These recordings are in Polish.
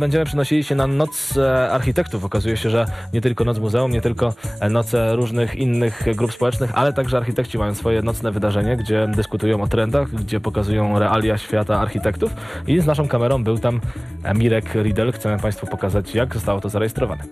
Będziemy przenosili się na Noc e, Architektów. Okazuje się, że nie tylko Noc Muzeum, nie tylko e, noce różnych innych grup społecznych, ale także architekci mają swoje nocne wydarzenie, gdzie dyskutują o trendach, gdzie pokazują realia świata architektów. I z naszą kamerą był tam Mirek Riedel. Chcemy Państwu pokazać, jak zostało to zarejestrowane.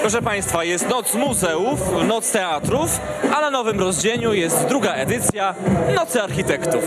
Proszę Państwa, jest Noc Muzeów, Noc Teatrów, a na nowym rozdzieniu jest druga edycja Nocy Architektów.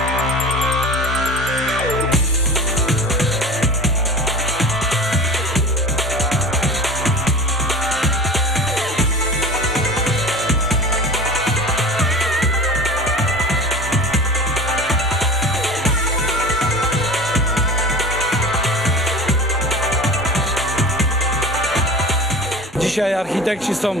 Dzisiaj architekci są e,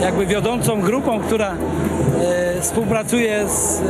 jakby wiodącą grupą, która e, współpracuje z e,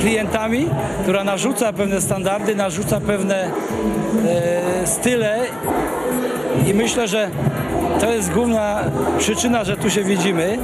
klientami, która narzuca pewne standardy, narzuca pewne style i myślę, że to jest główna przyczyna, że tu się widzimy.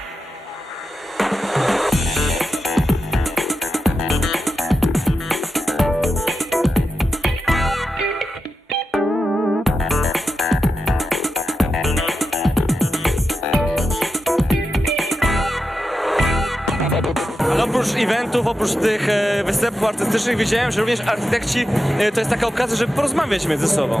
Eventów, oprócz tych e, występów artystycznych widziałem, że również architekci e, to jest taka okazja, żeby porozmawiać między sobą.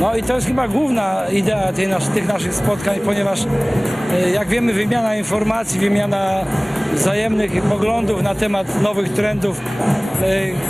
No i to jest chyba główna idea nas, tych naszych spotkań, ponieważ e, jak wiemy wymiana informacji, wymiana wzajemnych poglądów na temat nowych trendów,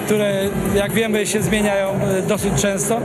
które jak wiemy się zmieniają dosyć często,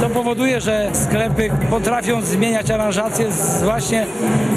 to powoduje, że sklepy potrafią zmieniać aranżacje z- właśnie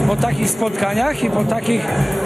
po takich spotkaniach i po takich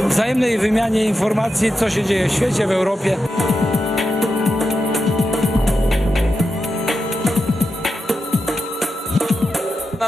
wzajemnej wymianie informacji, co się dzieje w świecie, w Europie.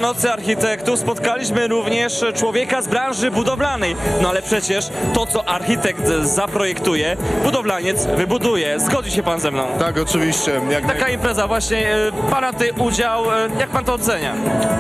Na Nocy Architektów spotkaliśmy również człowieka z branży budowlanej. No ale przecież to, co architekt zaprojektuje, budowlaniec wybuduje. Zgodzi się pan ze mną? Tak, oczywiście. Jak Taka impreza właśnie, e, pana tutaj udział, e, jak pan to ocenia?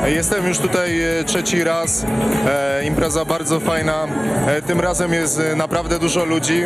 naj- Jestem już tutaj e, trzeci raz. Impreza bardzo fajna. Tym razem jest naprawdę dużo ludzi.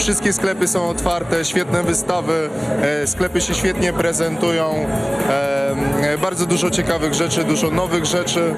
E, e, wszystkie sklepy są otwarte, świetne wystawy. E, sklepy się świetnie prezentują. E, mm, bardzo dużo ciekawych rzeczy, dużo nowych rzeczy.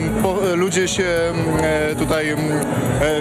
E, po, ludzie się e, tutaj e,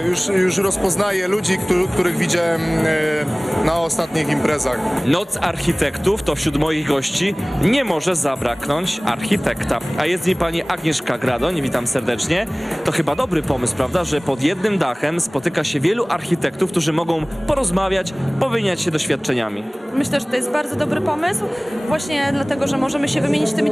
już, już rozpoznaje ludzi, któ- których widziałem e, na ostatnich imprezach. Noc Architektów to wśród moich gości nie może zabraknąć architekta. A jest z nim pani Agnieszka Gradoń, witam serdecznie. To chyba dobry pomysł, prawda, że pod jednym dachem spotyka się wielu architektów, którzy mogą porozmawiać, powymieniać się doświadczeniami. Myślę, że to jest bardzo dobry pomysł, właśnie dlatego, że możemy się wymienić tymi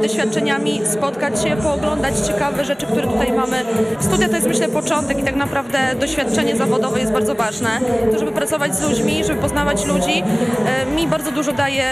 doświadczeniami, spotkać się, pooglądać ciekawe rzeczy, które tutaj mamy. Studia to jest myślę początek i tak naprawdę doświadczenie zawodowe jest bardzo ważne. To, żeby pracować z ludźmi, żeby poznawać ludzi, e, mi bardzo dużo daje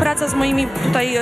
praca z moimi tutaj e,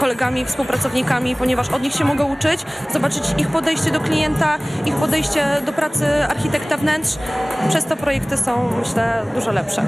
kolegami, współpracownikami, ponieważ od nich się mogę uczyć, zobaczyć ich podejście do klienta, ich podejście do pracy architekta wnętrz. Przez to projekty są, myślę, dużo lepsze.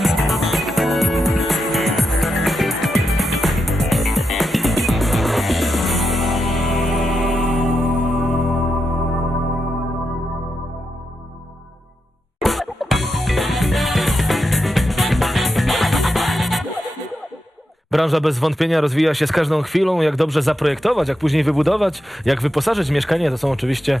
Branża bez wątpienia rozwija się z każdą chwilą. Jak dobrze zaprojektować, jak później wybudować, jak wyposażyć mieszkanie, to są oczywiście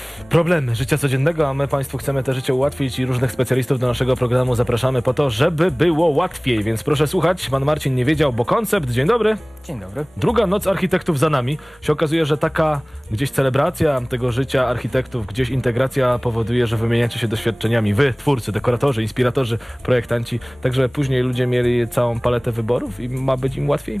problemy życia codziennego, a my Państwu chcemy te życie ułatwić i różnych specjalistów do naszego programu zapraszamy po to, żeby było łatwiej. Więc proszę słuchać, pan Marcin nie wiedział, bo koncept, dzień dobry. Dzień dobry. Druga noc architektów za nami. Się okazuje, że taka gdzieś celebracja tego życia architektów, gdzieś integracja powoduje, że wymieniacie się doświadczeniami. Wy, twórcy, dekoratorzy, inspiratorzy, projektanci, także później ludzie mieli całą paletę wyborów i ma być im łatwiej?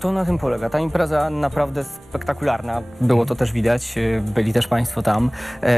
To na tym polega. Ta impreza naprawdę spektakularna. Było to też widać, e, byli też Państwo tam. E,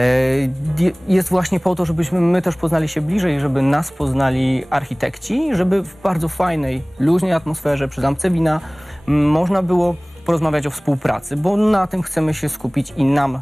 je- Jest właśnie po to, żebyśmy my też poznali się bliżej, żeby nas poznali architekci, żeby w bardzo fajnej, luźnej atmosferze przy zamce wina można było porozmawiać o współpracy, bo na tym chcemy się skupić i nam e,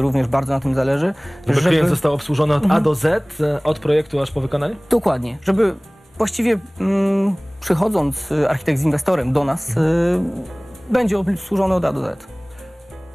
również bardzo na tym zależy, Żeby, klient został obsłużony od A do Z, od projektu aż po wykonanie? Dokładnie, żeby właściwie mm, przychodząc y, architekt z inwestorem do nas, y, będzie obsłużony od A do Z.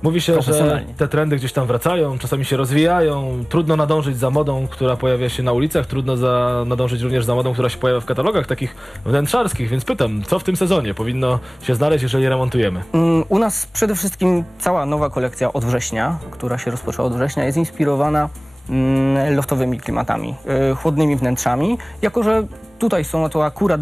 Mówi się, że te trendy gdzieś tam wracają, czasami się rozwijają. Trudno nadążyć za modą, która pojawia się na ulicach, trudno za, nadążyć również za modą, która się pojawia w katalogach takich wnętrzarskich, więc pytam, co w tym sezonie powinno się znaleźć, jeżeli remontujemy? Mm, U nas przede wszystkim cała nowa kolekcja od września, która się rozpoczęła od września, jest inspirowana mm, loftowymi klimatami, y, chłodnymi wnętrzami. Jako, że tutaj są to akurat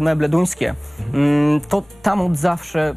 meble duńskie, mm, to tam od zawsze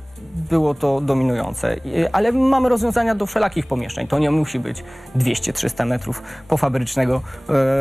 było to dominujące. Ale mamy rozwiązania do wszelakich pomieszczeń. To nie musi być 200-300 metrów pofabrycznego,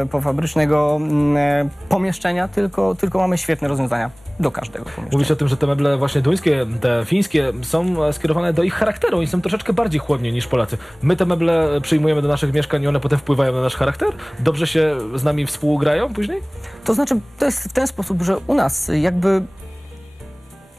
y, pofabrycznego mm, e, pomieszczenia, tylko, tylko mamy świetne rozwiązania do każdego pomieszczenia. Mówisz o tym, że te meble właśnie duńskie, te fińskie są e, skierowane do ich charakteru i są troszeczkę bardziej chłodnie niż Polacy. My te meble przyjmujemy do naszych mieszkań i one potem wpływają na nasz charakter? Dobrze się z nami współgrają później? To znaczy, to jest w ten sposób, że u nas jakby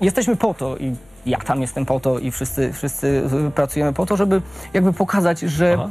jesteśmy po to i ja tam jestem po to i wszyscy, wszyscy y, pracujemy po to, żeby jakby pokazać, że, Aha.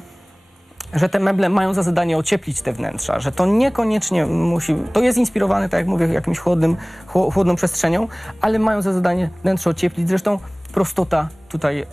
Że te meble mają za zadanie ocieplić te wnętrza, że to niekoniecznie musi, to jest inspirowane, tak jak mówię, jakimś chłodnym, chło- chłodną przestrzenią, ale mają za zadanie wnętrze ocieplić. Zresztą prostota tutaj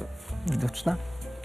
widoczna.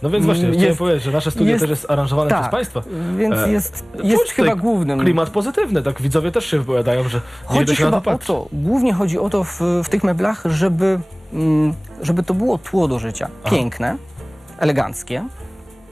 No więc właśnie, Jest- chciałem powiedzieć, że nasze studio jest- też jest aranżowane tak, przez Państwa. Więc E, jest, jest chyba głównym. Klimat pozytywny, tak widzowie też się wypowiadają, że nie Chodzi chyba o to, głównie chodzi o to w, w tych meblach, żeby, mm, żeby to było tło do życia. Aha. Piękne, eleganckie,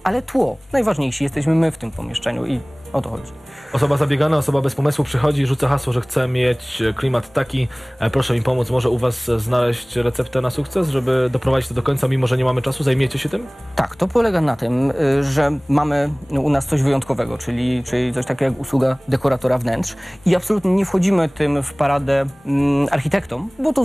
ale tło. Najważniejsi jesteśmy my w tym pomieszczeniu i o to chodzi. Osoba zabiegana, osoba bez pomysłu przychodzi, rzuca hasło, że chce mieć klimat taki. E, Proszę mi pomóc, może u Was znaleźć receptę na sukces, żeby doprowadzić to do końca, mimo że nie mamy czasu? Zajmiecie się tym? Tak, to polega na tym, że mamy u nas coś wyjątkowego, czyli, czyli coś takiego jak usługa dekoratora wnętrz i absolutnie nie wchodzimy tym w paradę mm, architektom, bo to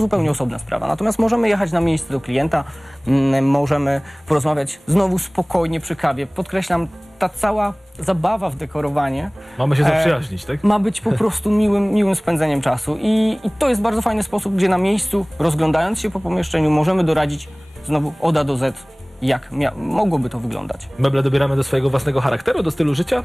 zupełnie osobna sprawa. Natomiast możemy jechać na miejsce do klienta, mm, możemy porozmawiać znowu spokojnie przy kawie. Podkreślam, ta cała zabawa w dekorowanie Mamy się E, zaprzyjaźnić, tak? ma być po prostu miłym, miłym spędzeniem czasu. I, I to jest bardzo fajny sposób, gdzie na miejscu, rozglądając się po pomieszczeniu, możemy doradzić znowu od A do Z, jak mia- mogłoby to wyglądać. Meble dobieramy do swojego własnego charakteru, do stylu życia?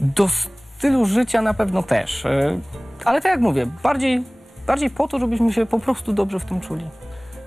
Do stylu życia na pewno też. e, Ale tak jak mówię, bardziej, bardziej po to, żebyśmy się po prostu dobrze w tym czuli.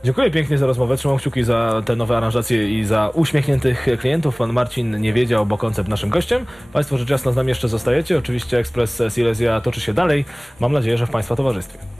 Dziękuję pięknie za rozmowę. Trzymam kciuki za te nowe aranżacje i za uśmiechniętych klientów. Pan Marcin nie wiedział, bo koncept naszym gościem. Państwo rzecz jasna z nami jeszcze zostajecie. Oczywiście ekspres Silesia toczy się dalej. Mam nadzieję, że w Państwa towarzystwie.